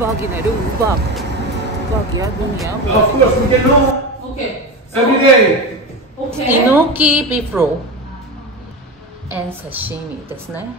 우박이네 우박. 우박이야 농이야? Of 어, 오케이. Every 오케이. 이노키 비프로. 앤 사시미 됐네.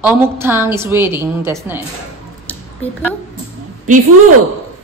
어묵탕 is waiting 됐네. 비프? 비프!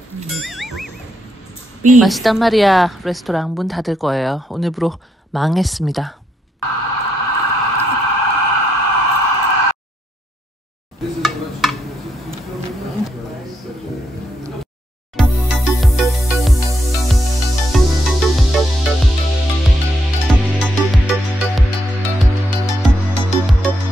맛있단 말이야. 레스토랑 문 닫을 거예요. 오늘부로 망했습니다.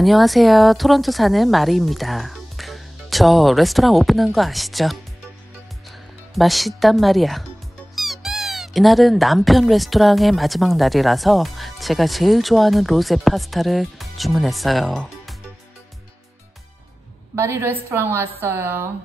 안녕하세요. 토론토 사는 마리입니다. 저 레스토랑 오픈한 거 아시죠? 맛있단 말이야. 이날은 남편 레스토랑의 마지막 날이라서 제가 제일 좋아하는 로제 파스타를 주문했어요. 마리 레스토랑 왔어요.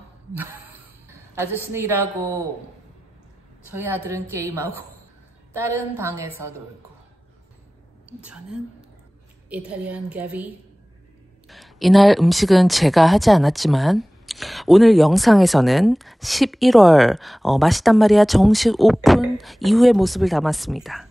아저씨는 일하고 저희 아들은 게임하고 딸은 방에서 놀고 저는 이탈리안 가비 이날 음식은 제가 하지 않았지만 오늘 영상에서는 11월 어, 맛있단 말이야 정식 오픈 이후의 모습을 담았습니다.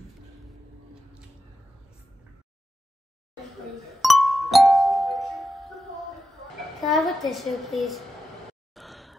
Can I have a tissue, please?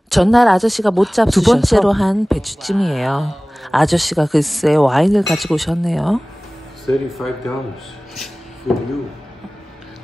전날 아저씨가 못 잡수셔서 두 번째로 한 배추찜이에요. 아저씨가 글쎄 와인을 가지고 오셨네요.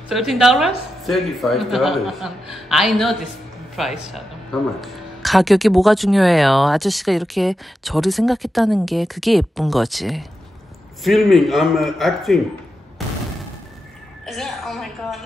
Thirty-five dollars for you. $13? dollars? Thirty-five dollars. I know this price. How much? 가격이 뭐가 중요해요. 아저씨가 이렇게 저를 생각했다는 게 그게 예쁜 거지. Filming. I'm uh, acting. Is it? Oh my god.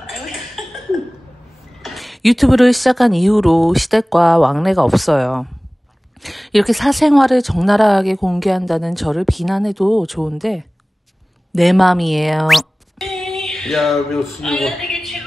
유튜브를 시작한 이후로 시댁과 왕래가 없어요. 이렇게 사생활을 적나라하게 공개한다는 저를 비난해도 좋은데 내 맘이에요. Yeah, we'll see. I What... gotta get you.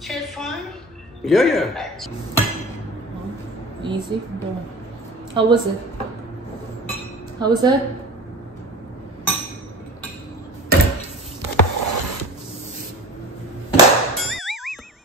Shit fun? Yeah, yeah. Easy. How was it? How was it?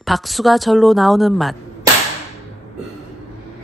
박수가 절로 나오는 맛.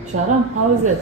Sharam, how is it?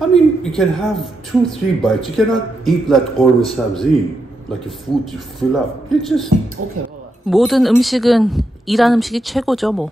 I mean, you can have two, three bites. You cannot eat like korma sabzi, like a food you fill up. It just Okay. 모든 음식은 이란 음식이 최고죠, 뭐.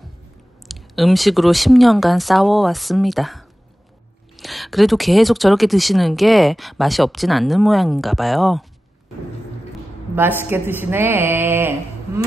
음식으로 10년간 싸워왔습니다. 그래도 계속 저렇게 드시는 게 맛이 없진 않는 모양인가 봐요. 맛있게 드시네. 음?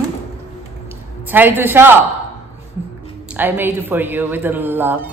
잘 드셔. I made for you with love.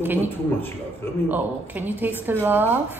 I mean, Oh, can you taste the love?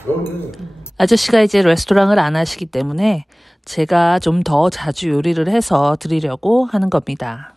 아저씨가 이제 레스토랑을 안 하시기 때문에 제가 좀 더 자주 요리를 해서 드리려고 하는 겁니다.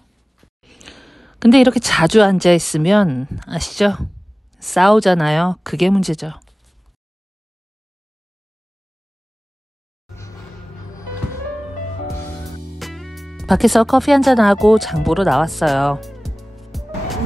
근데 이렇게 자주 앉아 있으면 아시죠? 싸우잖아요. 그게 문제죠. 밖에서 커피 한 잔 하고 장보러 나왔어요.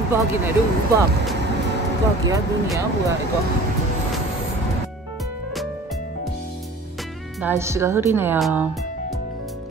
우박이네, 우박. 우박이야, 눈이야, 뭐야 이거? 날씨가 흐리네요.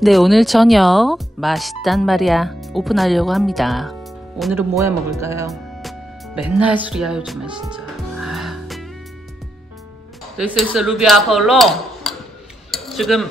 네, 오늘 저녁 맛있단 말이야. 오픈하려고 합니다. 오늘은 뭐 해 먹을까요? 맨날 술이야, 요즘은 진짜. 아. This is 루비아 폴로. 지금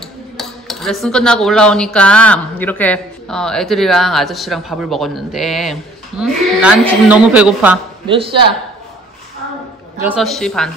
레슨 끝나고 올라오니까 이렇게 어, 애들이랑 아저씨랑 밥을 먹었는데 응? 난 지금 너무 배고파. 몇 시야? 6시 반.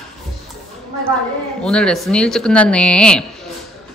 Oh. 오늘 레슨이 일찍 끝났네.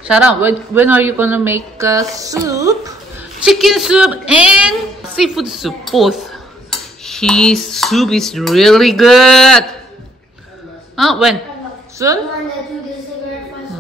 Sharon, when, when are you gonna make a soup? Chicken soup and seafood soup, both. His soup is really good. Uh, when? Soon? Cigarette first?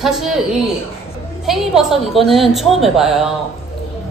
사실 이 팽이버섯 이거는 처음 해봐요.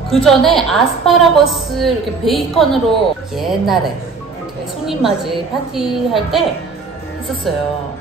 그 전에 아스파라거스 이렇게 베이컨으로 옛날에 이렇게 손님 맞이 파티 할 때 했었어요.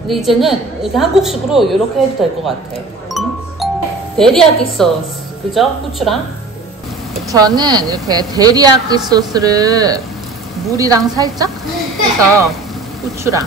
근데 이제는 이렇게 한국식으로 이렇게 해도 될 것 같아. 응? 데리야끼 소스, 그죠? 후추랑. 저는 이렇게 데리야끼 소스를 물이랑 살짝 해서 후추랑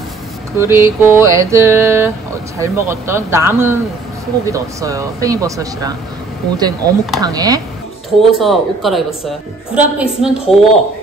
그리고 애들 어, 잘 먹었던 남은 소고기 넣었어요. 팽이버섯이랑 오뎅 어묵탕에 더워서 옷 갈아입었어요. 불 앞에 있으면 더워.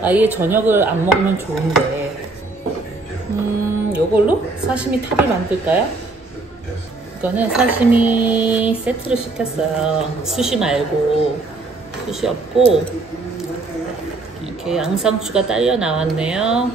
아예 저녁을 안 먹으면 좋은데. 음, 요걸로 사시미 탑을 만들까요? 이거는 사시미 세트를 시켰어요. 수시 말고 수시 없고 이렇게 양상추가 딸려 나왔네요.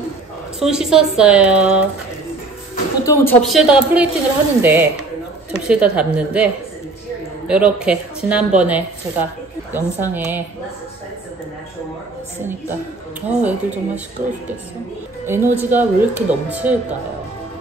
손 씻었어요. 보통 접시에다가 플레이팅을 하는데 접시에다 담는데 이렇게 지난번에 제가 영상에 쓰니까 아 애들 정말 시끄러워 죽겠어. 에너지가 왜 이렇게 넘칠까요?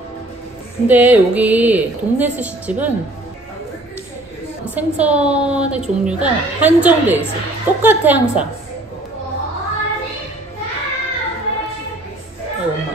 근데 여기 동네 스시집은 생선의 종류가 한정돼 있어 똑같아 항상. 어,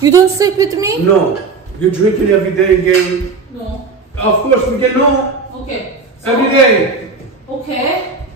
You don't sleep with me? No. You drink it every day again? No. Of course we can no. Okay. So, every day. Okay.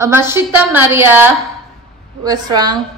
Amashita Maria restaurant.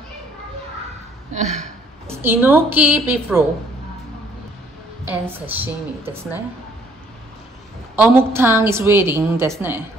Inoki Bifro and sashimi ですね. 어묵탕 is waiting ですね.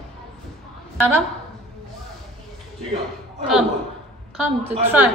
알아? Come, come to try.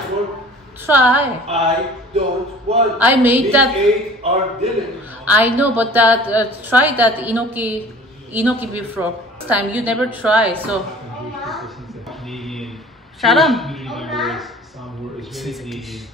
Try. I don't want. I made that- ate or didn't. I know, but that uh, try that inoki inoki beef roll. This time you never try, so Canadian. shut up. Usually my words sound more Israeli Canadian.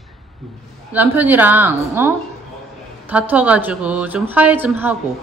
남편이랑 어 다퉈가지고 좀 화해 좀 하고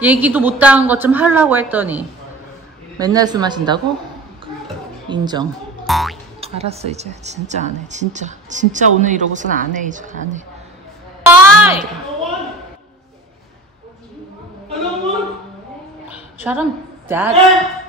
얘기도 못다한 것 좀 하려고 했더니 맨날 술 마신다고? 인정. 알았어 이제 진짜 안 해. 진짜 진짜 오늘 이러고서는 안해 이제 안 해. 아이! Shut Dad.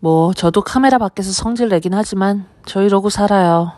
뭐 저도 카메라 밖에서 성질 내긴 하지만 저 이러고 살아요.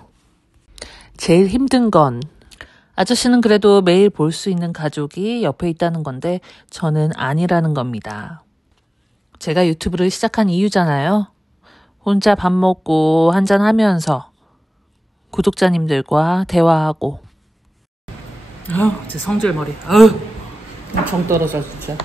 제일 힘든 건 아저씨는 그래도 매일 볼 수 있는 가족이 옆에 있다는 건데 저는 아니라는 겁니다. 제가 유튜브를 시작한 이유잖아요. 혼자 밥 먹고 한잔 하면서 구독자님들과 대화하고 아우 제 성질머리 아우 정 떨어져 진짜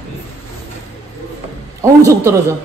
어우 정 떨어져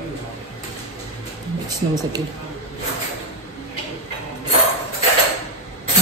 미친놈 새끼.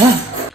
아.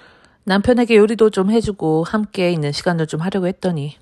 남편에게 요리도 좀 해주고 함께 있는 시간을 좀 하려고 했더니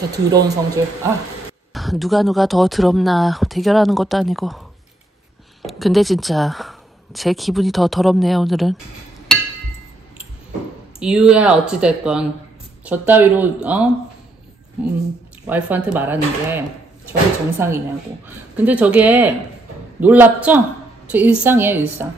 저 더러운 성질. 아. 누가 누가 더 더럽나 대결하는 것도 아니고. 근데 진짜 제 기분이 더 더럽네요 오늘은. 이유야 어찌됐건 저 따위로 어 음, 와이프한테 말하는 게 저게 정상이냐고. 근데 저게 놀랍죠? 저 일상이에요, 일상.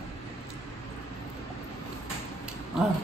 아.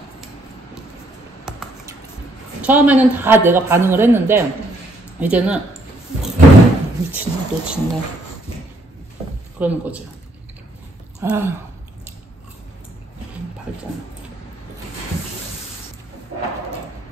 처음에는 다 내가 반응을 했는데, 이제는, 미친다, 놓친다. 그러는 거죠. 아. 발전.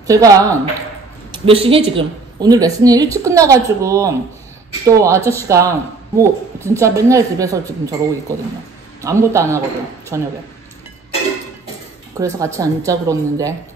제가 몇 시니 지금? 오늘 레슨이 일찍 끝나가지고 또 아저씨가 뭐 진짜 맨날 집에서 지금 저러고 있거든요. 아무것도 안 하거든 저녁에. 그래서 같이 앉자 그러는데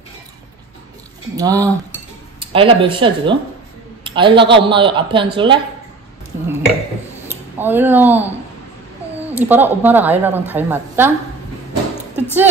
아 아일라 몇 시야 지금? 아일라가 엄마 앞에 앉을래? 음. 아일라 음, 이봐라 엄마랑 아일라랑 닮았다? 그치?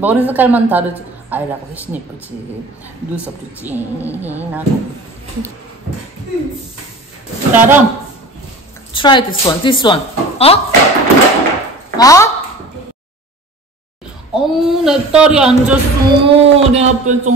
머리 색깔만 다르지 아일라가 훨씬 예쁘지 눈썹도 찡하고 나랑 try this one, this one. 어? 어? 어머, 내 딸이 앉았어. 내 앞에서.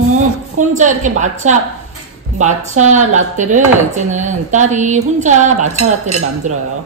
혼자 이렇게 마차, 마차 라떼를 이제는 딸이 혼자 마차 라떼를 만들어요.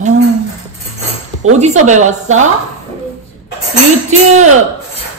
아, 어디서 배웠어? 유튜브.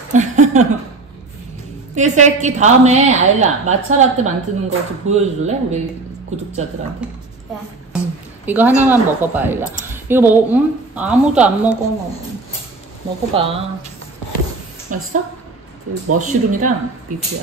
이 새끼 다음에 아일라 마차 라떼 만드는 거 좀 보여줄래? 우리 구독자들한테. Yeah. 이거 하나만 먹어봐, 아일라. 이거 먹, 응? 아무도 안 먹어. 먹, 먹어봐. 맛있어? 그 머쉬룸이랑 비프야.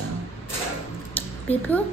Bipu?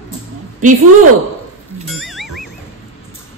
비프!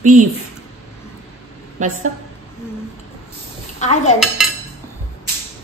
비프. 맛있어? I did.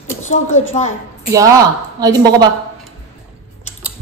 It's so good. Try. 야, 아이디 먹어봐.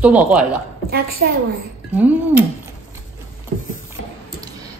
또 먹어, 아일라. Actually, I want. 음.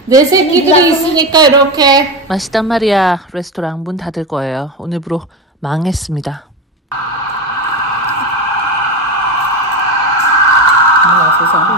내 새끼들이 있으니까 이렇게. 맛있단 말이야. 레스토랑 문 닫을 거예요. 오늘부로 망했습니다.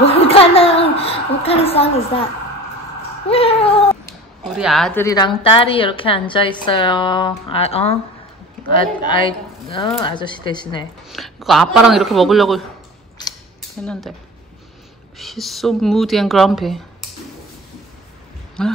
What kind of what kind of song is that? 우리 아들이랑 딸이 이렇게 앉아 있어요. 아, 어? 아, 아이, 어, 아저씨 대신에. 이거 아빠랑 이렇게 먹으려고 했는데. She's so moody and grumpy. 아.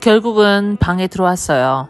결국은 방에 들어왔어요.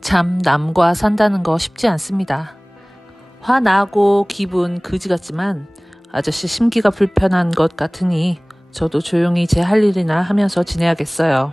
참, 남과 산다는 거 쉽지 않습니다. 화나고 기분 그지 같지만 아저씨 심기가 불편한 것 같으니 저도 조용히 제 할 일이나 하면서 지내야겠어요.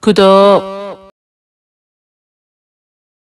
구독!